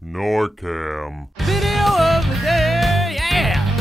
Norcam. Video of the day, yeah!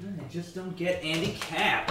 I just don't get Andy Capp.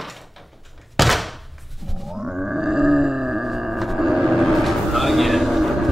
Not again.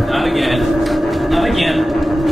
Not again. Not again.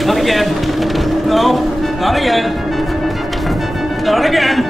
Not again. No. Not again. Not again.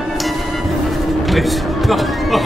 Please. No. No.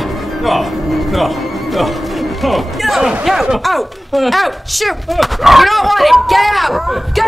No. No. No! No! Out! Out! Shoot! You don't want it! Get out! Go!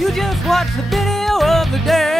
You just watched the video of the day!